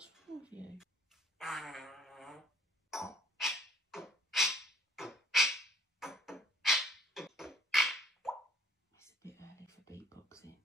What's wrong with you? It's a bit early for beatboxing.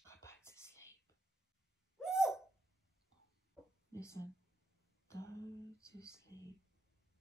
Go back to sleep. Listen. Go to sleep.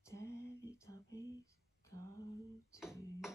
Teletubbies, go to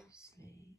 sleep.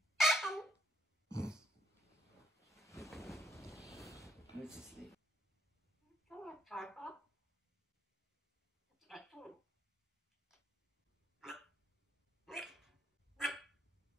go to sleep.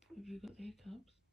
Have you got the hiccups?